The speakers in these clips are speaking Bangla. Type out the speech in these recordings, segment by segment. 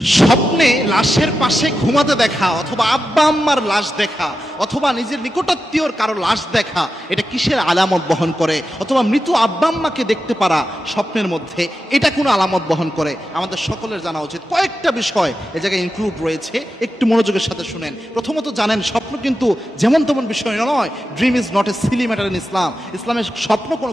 啥？স্বপ্নে লাশের পাশে ঘুমাতে দেখা, অথবা আব্বা আম্মার লাশ দেখা, অথবা নিজের নিকটাত্মীয়র কারও লাশ দেখা, এটা কিসের আলামত বহন করে? অথবা মৃত আব্বা আম্মাকে দেখতে পারা স্বপ্নের মধ্যে, এটা কোনো আলামত বহন করে? আমাদের সকলের জানা উচিত। কয়েকটা বিষয় এ জায়গায় ইনক্লুড রয়েছে, একটু মনোযোগের সাথে শুনেন। প্রথমত জানেন, স্বপ্ন কিন্তু যেমন তেমন বিষয় নয়। Dream is not a silly matter in Islam ইসলামের স্বপ্ন কোনো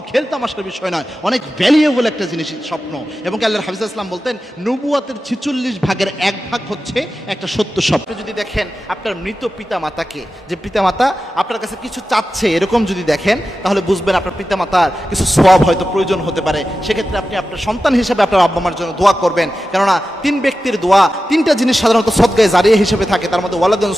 খেলতামাশার বিষয় নয়। অনেক ভ্যালিয়েবল একটা জিনিস স্বপ্ন। এবং আল্লাহ হাফিজ ইসলাম বলতেন নবুয়াতের ছিচল্লিশ ভাগের এক ভাগ হচ্ছে একটা সত্য স্বপ্ন যদি দেখেন আপনার মৃত পিতা মাতাকে যে পিতা মাতা আপনার কাছে কিছু চাচ্ছে এরকম যদি দেখেন, তাহলে বুঝবেন আপনার পিতা মাতার কিছু সব হয়তো প্রয়োজন হতে পারে। সেক্ষেত্রে আপনি আপনার সন্তান হিসেবে আপনার আব্বা মার জন্য দোয়া করবেন। কেননা তিন ব্যক্তির দোয়া, তিনটা জিনিস সাধারণত সদগায় জারিয়ে হিসেবে থাকে। তার মধ্যে ওয়ালাদুন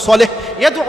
সলেহ ইয়াদু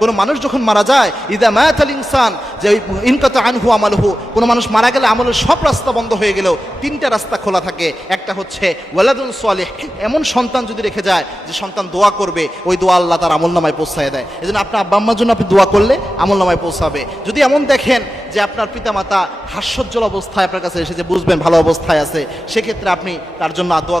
কোনো মানুষ যখন মারা যায়, ইদা মায়াতাল ইনসান যে ইনকাত আনহু আমালহু, কোনো মানুষ মারা গেলে আমলের সব রাস্তা বন্ধ হয়ে গেলেও তিনটা রাস্তা খোলা থাকে। একটা হচ্ছে ওয়ালাদুল সোয়ালেহ এমন সন্তান যদি রেখে যায় যে সন্তান দোয়া করবে, ওই দোয়া আল্লাহ তার আমল নামায় পৌঁছায় দেয়। এই জন্য আপনার আব্বা আম্মার জন্য আপনি দোয়া করলে আমল নামায় পৌঁছাবে। যদি এমন দেখেন যে আপনার পিতামাতা হাস্যজ্জ্বল অবস্থায় আপনার কাছে এসেছে বুঝবেন ভালো অবস্থায় আছে, সেক্ষেত্রে আপনি তার জন্য দোয়া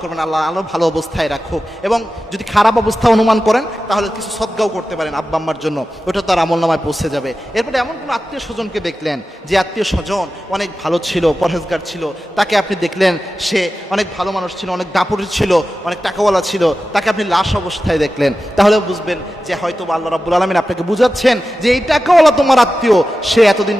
করবেন, আল্লাহ আলো ভালো অবস্থায় রাখুক। এবং যদি খারাপ অবস্থা অনুমান করেন, তাহলে কিছু সদ্গাও করতে পারেন আব্বা আম্মার জন্য। ওটা তার আমল নামায় পৌঁছে যাবে। এরপরে এমন কোনো আত্মীয় স্বজনকে দেখলেন, যে আত্মীয় স্বজন অনেক ভালো ছিল, পরহেজগার ছিল, তাকে আপনি দেখলেন সে অনেক ভালো মানুষ ছিল, অনেক দাপুরি ছিল, অনেক টাকাওয়ালা ছিল, তাকে আপনি লাশ অবস্থায় দেখলেন। তাহলে বুঝবেন যে হয়তো আল্লাহ রাব্বুল আলমিন আপনাকে বুঝাচ্ছেন যে এই টাকাওয়ালা তোমার আত্মীয়, সে এতদিন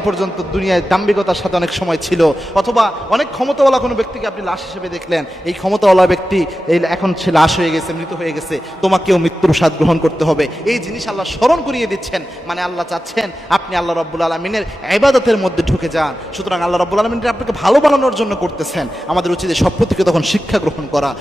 পর্যন্ত দুনিয়ায় দাম্ভিকতার সাথে অনেক সময় ছিল। অথবা অনেক ক্ষমতাওয়ালা কোনো ব্যক্তিকে আপনি লাশ হিসেবে দেখলেন, এই ক্ষমতাওয়ালা ব্যক্তি এই এখন সে লাশ হয়ে গেছে, মৃত হয়ে গেছে, তোমাকেও মৃত্যুর স্বাদ গ্রহণ করতে হবে। এই জিনিস আল্লাহ স্মরণ করিয়ে দিচ্ছেন। মানে আল্লাহ চাচ্ছেন আপনি আল্লাহ রব্বুল আলমিনের এবাদতের মধ্যে ঢুকে যান। সুতরাং আল্লাহ রব্বুল আলমিনটা আপনাকে ভালো বানানোর জন্য করতেছেন। আমাদের উচিত সব থেকে তখন শিক্ষা গ্রহণ করা।